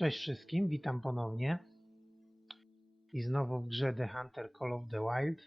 Cześć wszystkim, witam ponownie. I znowu w grze The Hunter Call of the Wild.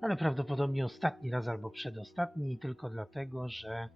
Ale prawdopodobnie ostatni raz albo przedostatni i tylko dlatego, że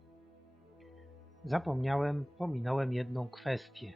zapomniałem, pominąłem jedną kwestię.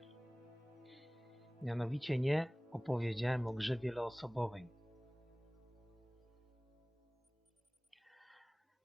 Mianowicie nie opowiedziałem o grze wieloosobowej.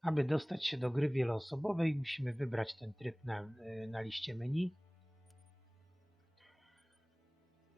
Aby dostać się do gry wieloosobowej, musimy wybrać ten tryb na, na liście menu.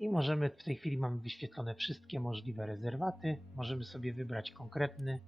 I możemy, w tej chwili mamy wyświetlone wszystkie możliwe rezerwaty. Możemy sobie wybrać konkretny.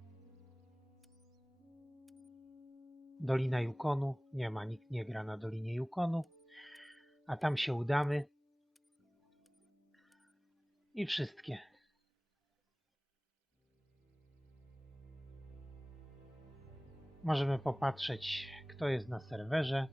Dolina Yukonu. Nie ma, nikt nie gra na Dolinie Yukonu. A tam się udamy. I wszystkie. Możemy popatrzeć, kto jest na serwerze.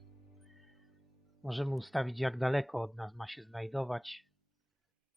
Możemy ustawić, jak daleko od nas ma się znajdować.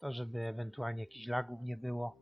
To, żeby ewentualnie jakichś lagów nie było.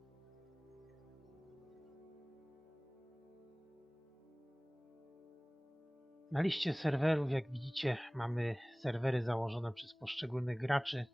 Na liście serwerów, jak widzicie, mamy serwery założone przez poszczególnych graczy.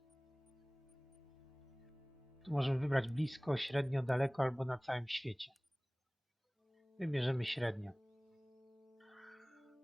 Tu możemy wybrać blisko, średnio, daleko albo na całym świecie. Wybierzemy średnio.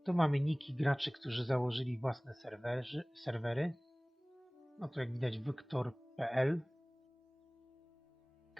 Tu mamy niki graczy, którzy założyli własne serwerzy, serwery. No to jak widać Wiktor.pl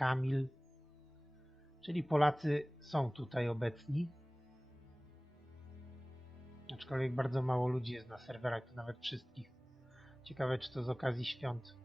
Kamil, czyli Polacy są tutaj obecni. Aczkolwiek bardzo mało ludzi jest na serwerach, to nawet wszystkich. Ciekawe, czy to z okazji świąt.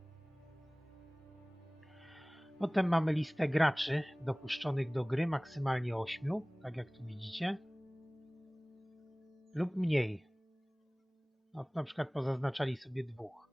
Potem mamy listę graczy dopuszczonych do gry, maksymalnie 8, tak jak tu widzicie, lub mniej. No, na przykład pozaznaczali sobie dwóch.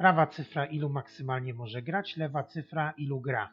Prawa cyfra ilu maksymalnie może grać, lewa cyfra ilu gra.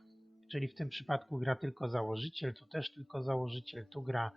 Czyli w tym przypadku gra tylko założyciel, tu też tylko założyciel, tu gra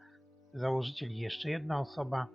założyciel i jeszcze jedna osoba,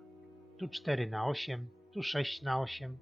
tu 4 na 8, tu 6 na 8.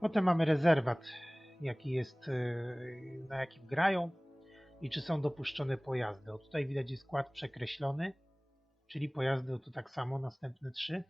Potem mamy rezerwat, jaki jest, yy, na jakim grają i czy są dopuszczone pojazdy. O tutaj widać jest skład przekreślony, czyli pojazdy, o tu tak samo, następne trzy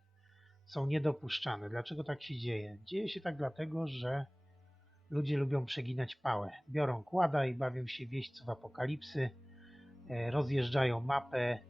są niedopuszczane. Dlaczego tak się dzieje? Dzieje się tak dlatego, że ludzie lubią przeginać pałę. Biorą kłada i bawią się wieźców apokalipsy, e, rozjeżdżają mapę, e,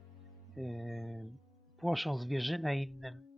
płoszą zwierzynę innym.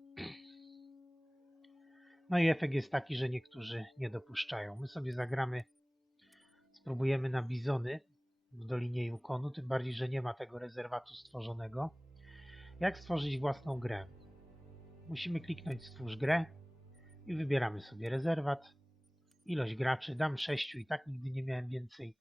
No i efekt jest taki, że niektórzy nie dopuszczają. My sobie zagramy, spróbujemy na bizony w Dolinie Yukonu, tym bardziej, że nie ma tego rezerwatu stworzonego. Jak stworzyć własną grę? Musimy kliknąć stwórz grę i wybieramy sobie rezerwat. Ilość graczy, dam 6 i tak nigdy nie miałem więcej.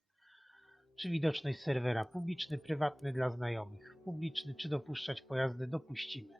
Czy widoczność serwera publiczny, prywatny dla znajomych. Publiczny, czy dopuszczać pojazdy, dopuścimy.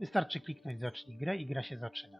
Wystarczy kliknąć zacznij grę i gra się zaczyna.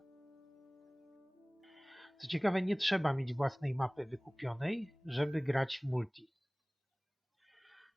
Co ciekawe, nie trzeba mieć własnej mapy wykupionej, żeby grać w multi.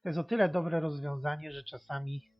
To jest o tyle dobre rozwiązanie, że czasami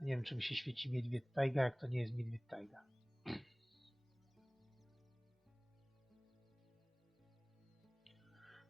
nie wiem, czym się świeci Miedwiedź Tajga, jak to nie jest Miedwiedź Tajga.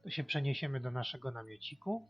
To się przeniesiemy do naszego namiociku.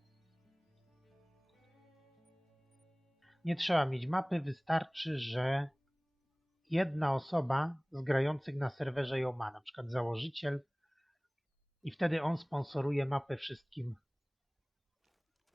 Nie trzeba mieć mapy, wystarczy, że jedna osoba z grających na serwerze ją ma, na przykład założyciel i wtedy on sponsoruje mapę wszystkim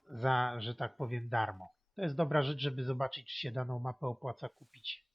za, że tak powiem, darmo. To jest dobra rzecz, żeby zobaczyć, czy się daną mapę opłaca kupić.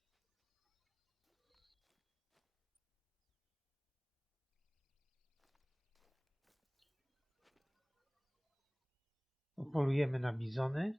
Polujemy na bizony.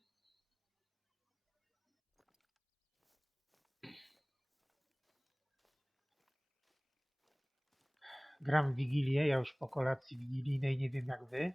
Gram Wigilię, ja już po kolacji wigilijnej nie wiem jak wy.